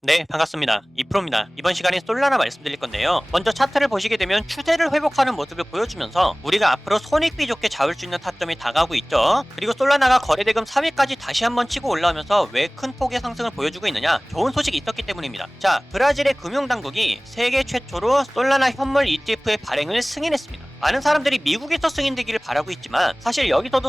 네, 반갑습니다. 이프로입니다. 이번 시간에 솔라나 말씀드릴 건데요. 먼저 차트를 보시게 되면 추세를 회복하는 모습을 보여주면서 우리가 앞으로 손익비 좋게 잡을 수 있는 타점이 다가오고 있죠. 그리고 솔라나가 거래대금 3위까지 다시 한번 치고 올라오면서 왜 큰 폭의 상승을 보여주고 있느냐? 좋은 소식이 있었기 때문입니다. 자, 브라질의 금융당국이 세계 최초로 솔라나 현물 ETF의 발행을 승인했습니다. 많은 사람들이 미국에서 승인되기를 바라고 있지만 사실 여기서도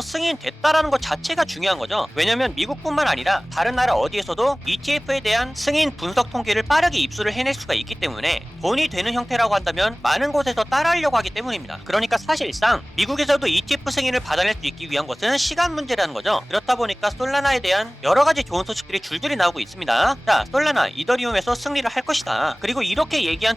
승인됐다라는 것 자체가 중요한 거죠. 왜냐면 미국뿐만 아니라 다른 나라 어디에서도 ETF에 대한 승인 분석 통계를 빠르게 입수를 해낼 수가 있기 때문에 돈이 되는 형태라고 한다면 많은 곳에서 따라하려고 하기 때문입니다. 그러니까 사실상 미국에서도 ETF 승인을 받아낼 수 있기 위한 것은 시간 문제라는 거죠. 그렇다 보니까 솔라나에 대한 여러 가지 좋은 소식들이 줄줄이 나오고 있습니다. 자, 솔라나 이더리움에서 승리를 할 것이다. 그리고 이렇게 얘기한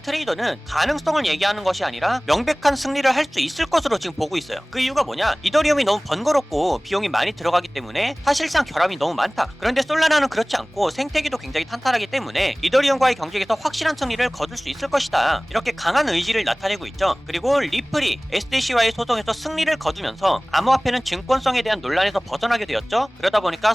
트레이더는 가능성을 얘기하는 것이 아니라 명백한 승리를 할수 있을 것으로 지금 보고 있어요. 그 이유가 뭐냐? 이더리움이 너무 번거롭고 비용이 많이 들어가기 때문에 사실상 결함이 너무 많다. 그런데 솔라나는 그렇지 않고 생태계도 굉장히 탄탄하기 때문에 이더리움과의 경쟁에서 확실한 승리를 거둘 수 있을 것이다. 이렇게 강한 의지를 나타내고 있죠. 그리고 리플이 SDC와의 소송에서 승리를 거두면서 암호화폐는 증권성에 대한 논란에서 벗어나게 되었죠. 그러다 보니까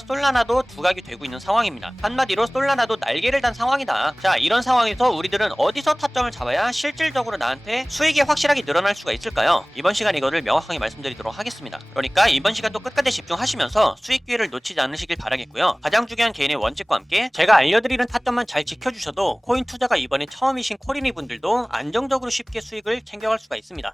솔라나도 두각이 되고 있는 상황입니다. 한마디로 솔라나도 날개를 단 상황이다. 자, 이런 상황에서 우리들은 어디서 타점을 잡아야 실질적으로 나한테 수익이 확실하게 늘어날 수가 있을까 요? 이번 시간 이거를 명확하게 말씀드리도록 하겠습니다. 그러니까 이번 시간도 끝까지 집중하시면서 수익 기회를 놓치지 않으시길 바라겠고요. 가장 중요한 개인의 원칙과 함께 제가 알려드리는 타점만 잘 지켜주셔도 코인 투자가 이번에 처음이신 코리니 분들도 안정적으로 쉽게 수익을 챙겨갈 수가 있습니다.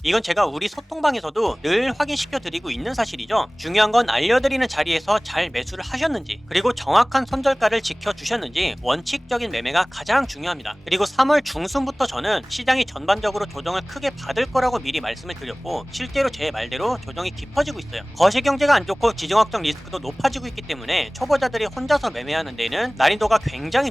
이건 제가 우리 소통방에서도 늘 확인시켜 드리고 있는 사실이죠. 중요한 건 알려드리는 자리에서 잘 매수를 하셨는지 그리고 정확한 손절가를 지켜주셨는지 원칙적인 매매가 가장 중요합니다. 그리고 3월 중순부터 저는 시장이 전반적으로 조정을 크게 받을 거라고 미리 말씀을 드렸고 실제로 제 말대로 조정이 깊어지고 있어요. 거시 경제가 안 좋고 지정학적 리스크도 높아지고 있기 때문에 초보자들이 혼자서 매매하는 데는 난이도가 굉장히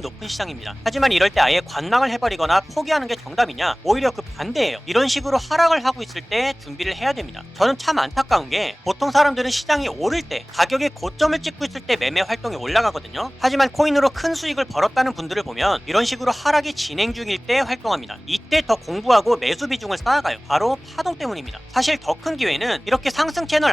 높은 시장입니다. 하지만 이럴 때 아예 관망을 해버리거나 포기하는 게 정답이냐? 오히려 그 반대예요. 이런 식으로 하락을 하고 있을 때 준비를 해야 됩니다. 저는 참 안타까운 게 보통 사람들은 시장이 오를 때 가격의 고점을 찍고 있을 때 매매 활동이 올라가거든요. 하지만 코인으로 큰 수익을 벌었다는 분들을 보면 이런 식으로 하락이 진행 중일 때 활동합니다. 이때 더 공부하고 매수 비중을 쌓아가요. 바로 파동 때문입니다. 사실 더 큰 기회는 이렇게 상승 채널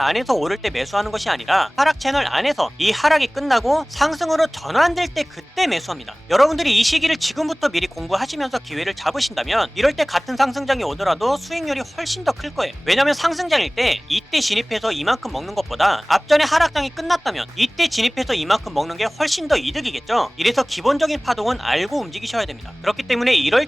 안에서 오를 때 매수하는 것이 아니라 하락 채널 안에서 이 하락이 끝나고 상승으로 전환될 때 그때 매수합니다. 여러분들이 이 시기를 지금부터 미리 공부하시면서 기회를 잡으신다면 이럴 때 같은 상승장이 오더라도 수익률이 훨씬 더 클 거예요. 왜냐면 상승장일 때 이때 진입해서 이만큼 먹는 것보다 앞전에 하락장이 끝났다면 이때 진입해서 이만큼 먹는 게 훨씬 더 이득이겠죠. 이래서 기본적인 파동은 알고 움직이셔야 됩니다. 그렇기 때문에 이럴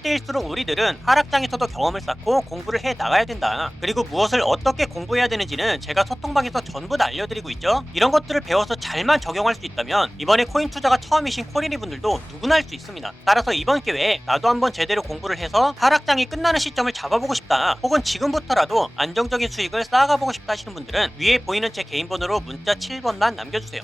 때일수록 우리들은 하락장에서도 경험을 쌓고 공부를 해 나가야 된다. 그리고 무엇을 어떻게 공부해야 되는지는 제가 소통방에서 전부 다 알려드리고 있죠. 이런 것들을 배워서 잘만 적용할 수 있다면 이번에 코인 투자가 처음이신 코리니 분들도 누구나 할 수 있습니다. 따라서 이번 기회에 나도 한번 제대로 공부를 해서 하락장이 끝나는 시점을 잡아보고 싶다. 혹은 지금부터라도 안정적인 수익을 쌓아가보고 싶다 하시는 분들은 위에 보이는 제 개인 번호로 문자 7번만 남겨주세요.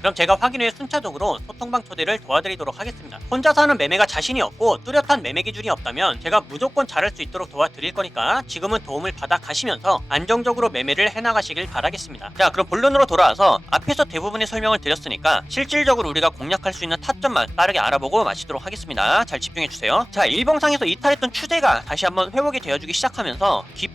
그럼 제가 확인 후에 순차적으로 소통방 초대를 도와드리도록 하겠습니다. 혼자서 하는 매매가 자신이 없고 뚜렷한 매매 기준이 없다면 제가 무조건 잘할 수 있도록 도와드릴 거니까 지금은 도움을 받아 가시면 서 안정적으로 매매를 해나가시길 바라겠습니다. 자 그럼 본론으로 돌아와서 앞에서 대부분의 설명을 드렸으니까 실질적으로 우리가 공략할 수 있는 타점만 빠르게 알아보고 마치도록 하겠습니다. 잘 집중해주세요. 자 일봉상에서 이탈했던 추세가 다시 한번 회복이 되어주기 시작하면서 기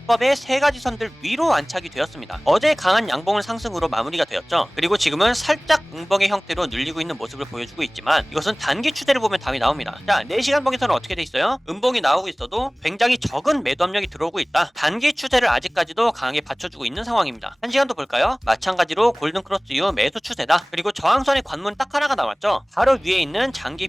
법의 세 가지 선들 위로 안착이 되었습니다. 어제 강한 양봉을 상승으로 마무리가 되었죠. 그리고 지금은 살짝 웅봉의 형태로 눌리고 있는 모습을 보여주고 있지만 이것은 단기 추세를 보면 답이 나옵니다. 자 4시간 봉에서는 어떻게 돼 있어요? 음봉이 나오고 있어도 굉장히 적은 매도 압력이 들어오고 있다. 단기 추세를 아직까지도 강하게 받쳐주고 있는 상황입니다. 한 시간도 볼까요? 마찬가지로 골든 크로스 이후 매수 추세다. 그리고 저항선의 관문 딱 하나가 나왔죠. 바로 위에 있는 장기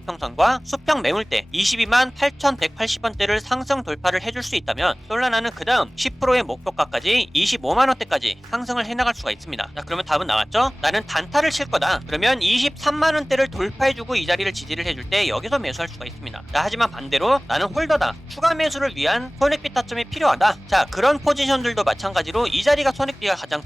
평선과 수평 매물대 22만 8,180원대를 상승 돌파를 해줄 수 있다면 솔라나는 그 다음 10%의 목표가까지 25만 원대까지 상승을 해나갈 수가 있습니다. 자 그러면 답은 나왔죠? 나는 단타를 칠 거다. 그러면 23만 원대를 돌파해주고 이 자리를 지지를 해줄 때 여기서 매수할 수가 있습니다. 자 하지만 반대로 나는 홀더다. 추가 매수를 위한 손익비 타점이 필요하다. 자 그런 포지션들도 마찬가지로 이 자리가 손익비가 가장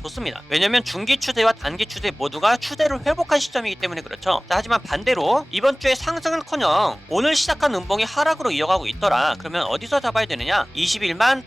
좋습니다. 왜냐면 중기 추세와 단기 추세 모두가 추세를 회복한 시점이기 때문에 그렇죠. 자 하지만 반대로 이번 주에 상승은 커녕 오늘 시작한 음봉이 하락으로 이어가고 있더라. 그러면 어디서 잡아야 되느냐? 21만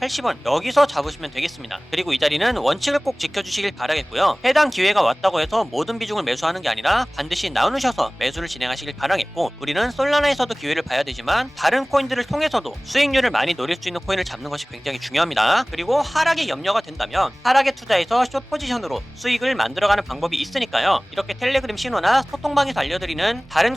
80원 여기서 잡으시면 되겠습니다. 그리고 이 자리는 원칙을 꼭 지켜주시길 바라겠고요. 해당 기회가 왔다고 해서 모든 비중을 매수하는 게 아니라 반드시 나누셔서 매수를 진행하시길 바라겠고 우리는 솔라나에서도 기회를 봐야 되지만 다른 코인들을 통해서도 수익률을 많이 노릴 수 있는 코인을 잡는 것이 굉장히 중요합니다. 그리고 하락에 염려가 된다면 하락에 투자해서 숏 포지션으로 수익을 만들어가는 방법이 있으니까요. 이렇게 텔레그램 신호나 소통방에서 알려드리는 다른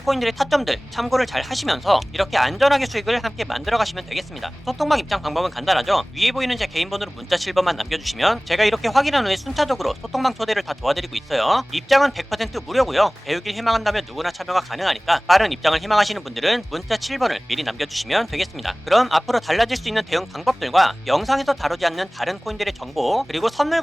코인들의 타점들 참고를 잘 하시면서 이렇게 안전하게 수익을 함께 만들어 가시면 되겠습니다. 소통방 입장 방법은 간단하죠. 위에 보이는 제 개인 번호로 문자 7번만 남겨주시면 제가 이렇게 확인한 후에 순차적으로 소통방 초대를 다 도와드리고 있어요. 입장은 100% 무료고요. 배우길 희망한다면 누구나 참여가 가능하니까 빠른 입장을 희망하시는 분들은 문자 7번을 미리 남겨주시면 되겠습니다. 그럼 앞으로 달라질 수 있는 대응 방법들과 영상에서 다루지 않는 다른 코인들의 정보 그리고 선물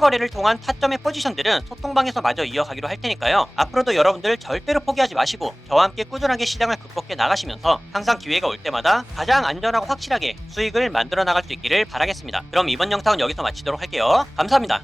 거래를 통한 타점의 포지션들은 소통방에서 마저 이어가기로 할 테니까요. 앞으로도 여러분들 절대로 포기하지 마시고 저와 함께 꾸준하게 시장을 극복해 나가시면서 항상 기회가 올 때마다 가장 안전하고 확실하게 수익을 만들어 나갈 수 있기를 바라 겠습니다. 그럼 이번 영상은 여기서 마치도록 할게요. 감사합니다.